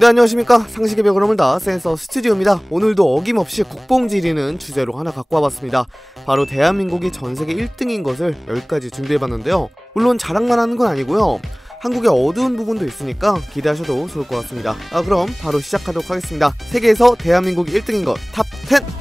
네 안녕하십니까. 상식의 벽을 허물다 센서 스튜디오입니다. 오늘도 어김없이 국뽕 지리는 주제로 하나 갖고 와봤습니다. 바로 대한민국이 전세계 1등인 것을 10가지 준비해봤는데요. 물론 자랑만 하는 건 아니고요. 한국의 어두운 부분도 있으니까 기대하셔도 좋을 것 같습니다. 아 그럼 바로 시작하도록 하겠습니다. 세계에서 대한민국이 1등인 것 Top 10!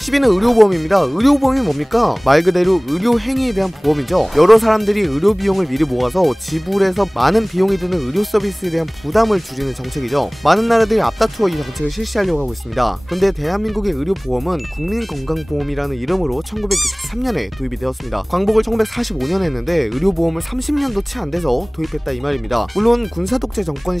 10위는 의료보험입니다. 의료보험이 뭡니까? 말 그대로 의료 행위에 대한 보험이죠. 여러 사람들이 의료 비용을 미리 모아서 지불해서 많은 비용이 드는 의료 서비스에 대한 부담을 줄이는 정책이죠. 많은 나라들이 앞다투어 이 정책을 실시하려고 하고 있습니다. 그런데 대한민국의 의료보험은 국민건강보험이라는 이름으로 1963년에 도입이 되었습니다. 광복을 1945년에 했는데 의료보험을 30년도 채 안 돼서 도입했다 이 말입니다. 물론 군사독재 정권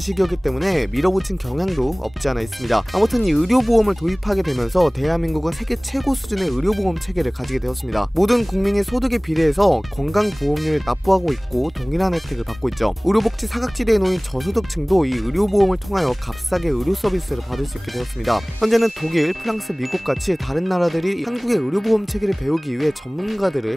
시기였기 때문에 밀어붙인 경향도 없지 않아 있습니다. 아무튼 이 의료보험을 도입하게 되면서 대한민국은 세계 최고 수준의 의료보험 체계를 가지게 되었습니다. 모든 국민이 소득에 비례해서 건강보험료를 납부하고 있고 동일한 혜택을 받고 있죠. 의료복지 사각지대에 놓인 저소득층도 이 의료보험을 통하여 값싸게 의료 서비스를 받을 수 있게 되었습니다. 현재는 독일, 프랑스, 미국 같이 다른 나라들이 한국의 의료보험 체계를 배우기 위해 전문가들을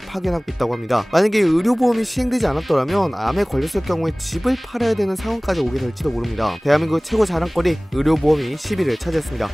파견하고 있다고 합니다. 만약에 의료보험이 시행되지 않았더라면 암에 걸렸을 경우에 집을 팔아야 되는 상황까지 오게 될지도 모릅니다. 대한민국 최고 자랑거리 의료보험이 10위를 차지했습니다.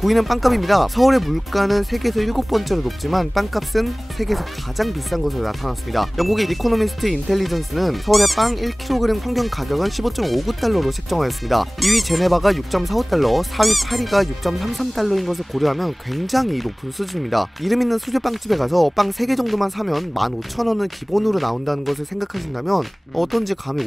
9위는 빵값입니다. 서울의 물가는 세계에서 7번째로 높지만 빵값은 세계에서 가장 비싼 것으로 나타났습니다. 영국의 이코노미스트 인텔리전스는 서울의 빵 1kg 평균 가격은 15.59달러로 책정하였습니다. 2위 제네바가 6.45달러, 4위 파리가 6.33달러인 것을 고려하면 굉장히 높은 수준입니다. 이름 있는 수제빵집에 가서 빵 3개 정도만 사면 15,000원은 기본으로 나온다는 것을 생각하신다면 어떤지 감이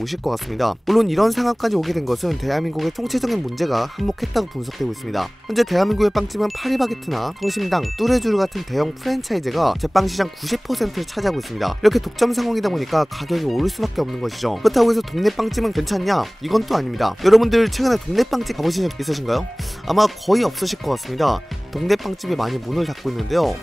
오실 것 같습니다. 물론 이런 상황까지 오게 된 것은 대한민국의 총체적인 문제가 한몫했다고 분석되고 있습니다. 현재 대한민국 한국의 빵집은 파리바게트나 성심당, 뚜레쥬르 같은 대형 프랜차이즈가 제빵 시장 90%를 차지하고 있습니다. 이렇게 독점 상황이다 보니까 가격이 오를 수밖에 없는 것이죠. 그렇다고 해서 동네 빵집은 괜찮냐? 이건 또 아닙니다. 여러분들 최근에 동네 빵집 가보신 적 있으신가요? 아마 거의 없으실 것 같습니다. 동네 빵집이 많이 문을 닫고 있는데요.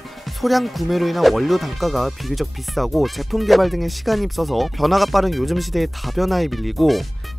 소량 구매로 인한 원료 단가가 비교적 비싸고 제품 개발 등의 시간이 있어서 변화가 빠른 요즘 시대의 다변화에 밀리고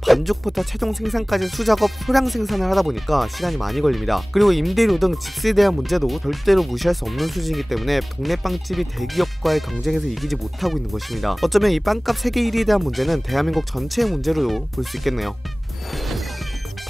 반죽부터 최종 생산까지 수작업 소량 생산을 하다 보니까 시간이 많이 걸립니다. 그리고 임대료 등 집세에 대한 문제도 절대로 무시할 수 없는 수준이기 때문에 동네 빵집이 대기업과의 경쟁에서 이기지 못하고 있는 것입니다. 어쩌면 이 빵값 세계 1위에 대한 문제는 대한민국 전체의 문제로 볼 수 있겠네요.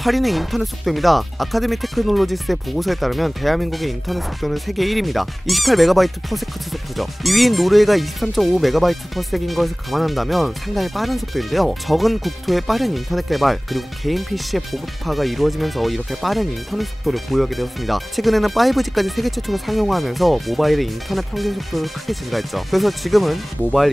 8위는 인터넷 속도입니다. 아카마이 테크놀로지스의 보고서에 따르면 대한민국의 인터넷 속도는 세계 1위입니다. 28MB per 속도죠. 2위인 노르웨이가 23.5MB per 것을 감안한다면 상당히 빠른 속도인데요. 적은 국토의 빠른 인터넷 개발 그리고 개인 PC의 보급화가 이루어지면서 이렇게 빠른 인터넷 속도를 보유하게 되었습니다. 최근에는 5G까지 세계 최초로 상용화하면서 모바일의 인터넷 평균 속도를 크게 증가했죠. 그래서 지금은 모바일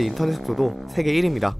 인터넷 속도도 세계 1위입니다.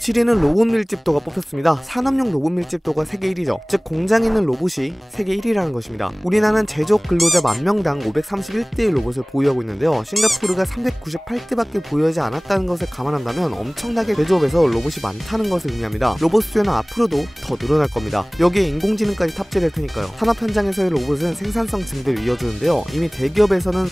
7위는 로봇 밀집도가 뽑혔습니다. 산업용 로봇 밀집도가 세계 1위죠. 즉 공장에 있는 로봇이 세계 1위라는 것입니다. 우리나라는 제조업 근로자 만 명당 531대의 로봇을 보유하고 있는데요. 싱가포르가 398대밖에 보유하지 않았다는 것을 감안한다면 엄청나게 제조업에서 로봇이 많다는 것을 의미합니다. 로봇 수요는 앞으로도 더 늘어날 겁니다. 여기에 인공지능까지 탑재될 테니까요. 산업 현장에서의 로봇은 생산성 증대를 이어주는데요. 이미 대기업에서는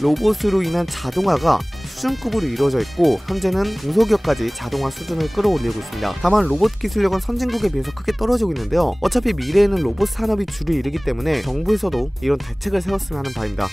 로봇으로 인한 자동화가 수준급으로 이루어져 있고 현재는 중소기업까지 자동화 수준을 끌어올리고 있습니다. 다만 로봇 기술력은 선진국에 비해서 크게 떨어지고 있는데요. 어차피 미래에는 로봇 산업이 주를 이루기 때문에 정부에서도 이런 대책을 세웠으면 하는 바입니다.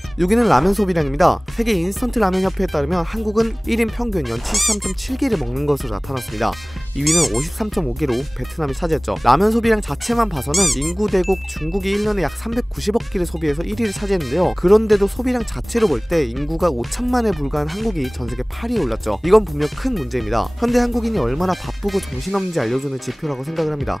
6위는 라면 소비량입니다. 세계 인스턴트 라면 협회에 따르면 한국은 1인 평균 연 73.7개를 먹는 것으로 나타났습니다. 2위는 53.5개로 베트남이 차지했죠. 라면 소비량 자체만 봐서는 인구 대국 중국이 1년에 약 390억 개를 소비해서 1위를 차지했는데요. 그런데도 소비량 자체로 볼 때 인구가 5천만에 불과한 한국이 전 세계 8위에 올랐죠. 이건 분명 큰 문제입니다. 현대 한국인이 얼마나 바쁘고 정신없는지 알려주는 지표라고 생각을 합니다.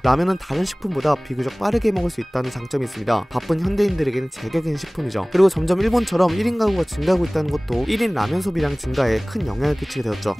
라면은 다른 식품보다 비교적 빠르게 먹을 수 있다는 장점이 있습니다. 바쁜 현대인들에게는 제격인 식품이죠. 그리고 점점 일본 처럼 1인 가구가 증가하고 있다는 것도 1인 라면 소비량 증가에 큰 영향을 끼치게 되었죠.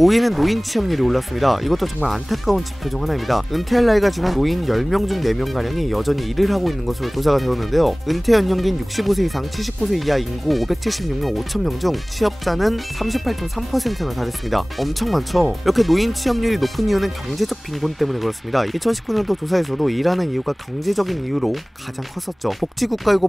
5위는 노인 취업률이 올랐습니다. 이것도 정말 안타까운 지표 중 하나입니다. 은퇴할 나이가 지난 노인 10명 중 4명가량이 여전히 일을 하고 있는 것으로 조사가 되었는데요. 은퇴 연령기인 65세 이상 79세 이하 인구 576명 5천명 중 취업자는 38.3%나 달했습니다. 엄청 많죠? 이렇게 노인 취업률이 높은 이유는 경제적 빈곤 때문에 그렇습니다. 2019년도 조사에서도 일하는 이유가 경제적인 이유로 가장 컸었죠. 복지국가이고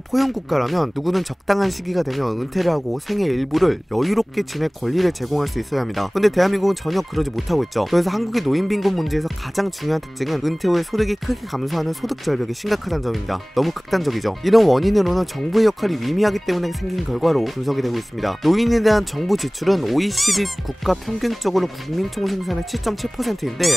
포용국가라면 누구는 적당한 시기가 되면 은퇴를 하고 생애 일부를 여유롭게 지낼 권리를 제공할 수 있어야 합니다. 근데 대한민국 대한민국은 전혀 그러지 못하고 있죠. 그래서 한국의 노인 빈곤 문제에서 가장 중요한 특징은 은퇴 후에 소득이 크게 감소하는 소득 절벽이 심각하다는 점입니다. 너무 극단적이죠. 이런 원인으로는 정부의 역할이 미미하기 때문에 생긴 결과로 분석이 되고 있습니다. 노인에 대한 정부 지출은 OECD 국가 평균적으로 국민 총생산의 7.7%인데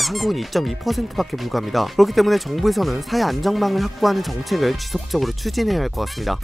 한국은 2.2%밖에 불과합니다. 그렇기 때문에 정부에서는 사회 안정망을 확보하는 정책을 지속적으로 추진해야 할 것 같습니다.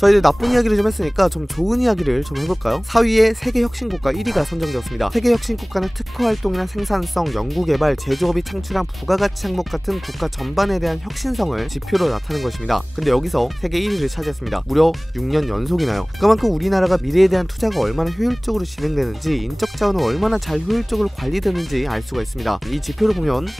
저희들 나쁜 이야기를 좀 했으니까 좀 좋은 이야기를 좀 해볼까요? 4위에 세계 혁신국가 1위가 선정되었습니다. 세계 혁신국가는 특허 활동이나 생산성, 연구개발, 제조업이 창출한 부가가치 항목 같은 국가 전반에 대한 혁신성을 지표로 나타낸 것입니다. 근데 여기서 세계 1위를 차지했습니다. 무려 6년 연속이나요. 그만큼 우리나라가 미래에 대한 투자가 얼마나 효율적으로 진행되는지, 인적 자원은 얼마나 잘 효율적으로 관리되는지 알 수가 있습니다. 이 지표를 보면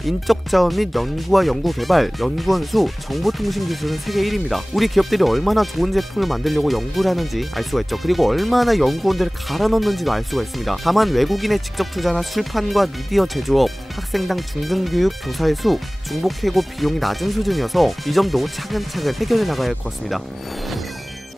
인적 자원 및 연구와 연구 개발, 연구원 수, 정보통신 기술은 세계 1위입니다. 우리 기업들이 얼마나 좋은 제품을 만들려고 연구를 하는지 알 수가 있죠. 그리고 얼마나 연구원들을 갈아 넣는지도 알 수가 있습니다. 다만 외국인의 직접 투자나 출판과 미디어 제조업, 학생당 중등교육 교사의 수, 중복해고 비용이 낮은 수준이어서 이 점도 차근차근 해결해 나가야 할 것 같습니다.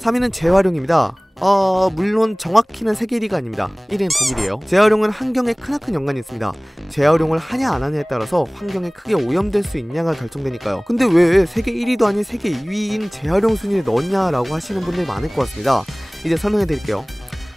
3위는 재활용입니다. 어, 물론 정확히는 세계 1위가 아닙니다. 1위는 독일이에요. 재활용은 환경에 크나큰 연관이 있습니다. 재활용을 하냐 안 하냐에 따라서 환경에 크게 오염될 수 있냐가 결정되니까요. 근데 왜 세계 1위도 아닌 세계 2위인 재활용 순위에 넣었냐라고 하시는 분들이 많을 것 같습니다. 이제 설명해 드릴게요.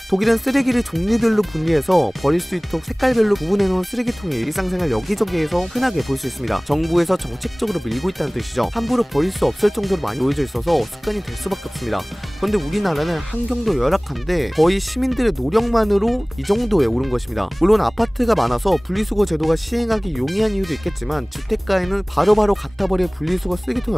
독일은 쓰레기를 종류별로 분리해서 버릴 수 있도록 색깔별로 구분해놓은 쓰레기통이 일상생활 여기저기에서 흔하게 볼 수 있습니다. 정부에서 정책적으로 밀고 있다는 뜻이죠. 함부로 버릴 수 없을 정도로 많이 놓여져 있어서 습관이 될 수밖에 없습니다. 그런데 우리나라는 환경도 열악한데 거의 시민들의 노력만으로 이 정도에 오른 것입니다. 물론 아파트가 많아서 분리수거 제도가 시행하기 용이한 이유도 있겠지만 주택가에는 바로바로 갖다 버릴 분리수거 쓰레기통이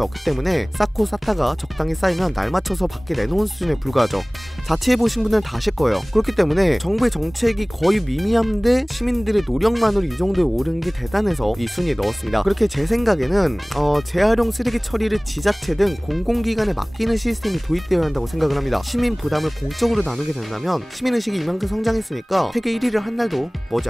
없기 때문에 쌓고 쌓다가 적당히 쌓이면 날 맞춰서 밖에 내놓은 수준에 불과하죠. 자취해보신 분들은 다 아실 거예요. 그렇기 때문에 정부의 정책이 거의 미미한데 시민들의 노력만으로 이 정도에 오른 게 대단해서 이 순위에 넣었습니다. 그렇게 제 생각에는 어, 재활용 쓰레기 처리를 지자체 등 공공기관에 맡기는 시스템이 도입되어야 한다고 생각을 합니다. 시민 부담을 공적으로 나누게 된다면 시민의식이 이만큼 성장했으니까 세계 1위를 한 날도 머지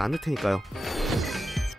않을 테니까요.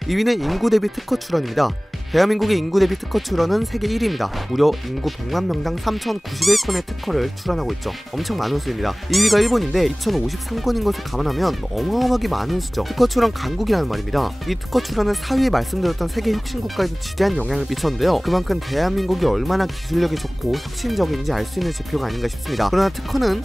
2위는 인구 대비 특허 출원입니다. 대한민국의 인구 대비 특허 출원은 세계 1위입니다. 무려 인구 100만 명당 3,091건의 특허를 출원하고 있죠. 엄청 많은 수입니다. 2위가 일본인데 2,053건인 것을 감안하면 어마어마하게 많은 수죠. 특허 출원 강국이라는 말입니다. 이 특허 출원은 4위에 말씀드렸던 세계 혁신 국가에도 지대한 영향을 미쳤는데요. 그만큼 대한민국이 얼마나 기술력이 좋고 혁신적인지 알 수 있는 지표가 아닌가 싶습니다. 그러나 특허는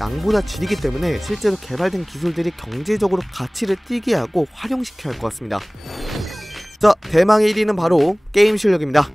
양보다 질이기 때문에 실제로 개발된 기술들이 경제적으로 가치를 띄게 하고 활용시켜야 할 것 같습니다. 자, 대망의 1위는 바로 게임 실력입니다.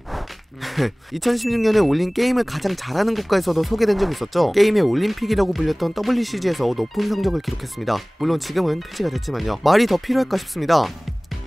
2016년에 올린 게임을 가장 잘하는 국가에서도 소개된 적이 있었죠. 게임의 올림픽이라고 불렸던 WCG에서 높은 성적을 기록했습니다. 물론 지금은 폐지가 됐지만요. 말이 더 필요할까 싶습니다.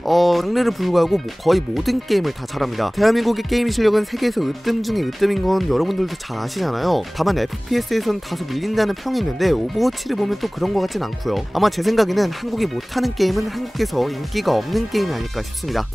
어, 장르를 불구하고 뭐 거의 모든 게임을 다 잘합니다. 대한민국의 게임 실력은 세계에서 으뜸 중에 으뜸인 건 여러분들도 잘 아시잖아요. 다만 FPS에선 다소 밀린다는 평이 있는데 오버워치를 보면 또 그런 것 같진 않고요. 아마 제 생각에는 한국이 못하는 게임은 한국에서 인기가 없는 게임이 아닐까 싶습니다.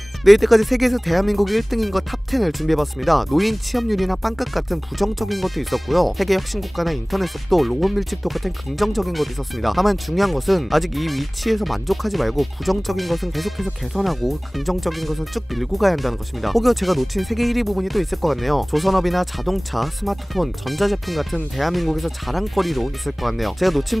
네, 이때까지 세계에서 대한민국이 1등인 것탑 10을 준비해봤습니다. 노인 취업률이나 빵값 같은 부정적인 것도 있었고요. 세계 혁신 국가나 인터넷 속도, 로봇 밀집도 같은 긍정적인 것도 있었습니다. 다만 중요한 것은 아직 이 위치에서 만족하지 말고 부정적인 것은 계속해서 개선하고 긍정적인 것은 쭉 밀고 가야 한다는 것입니다. 혹여 제가 놓친 세계 1위 부분이 또 있을 것 같네요. 조선업이나 자동차, 스마트폰, 전자제품 같은 대한민국에서 자랑거리로 있을 것 같네요. 제가 놓친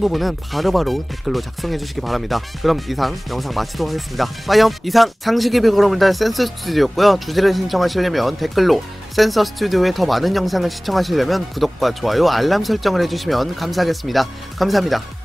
부분은 바로바로 바로 댓글로 작성해 주시기 바랍니다. 그럼 이상 영상 마치도록 하겠습니다. 빠이엄 이상 상식의 비걸음을 센서 스튜디오였고요. 주제를 신청하시려면 댓글로 센서 스튜디오에 더 많은 영상을 시청하시려면 구독과 좋아요, 알람 설정을 해주시면 감사하겠습니다. 감사합니다.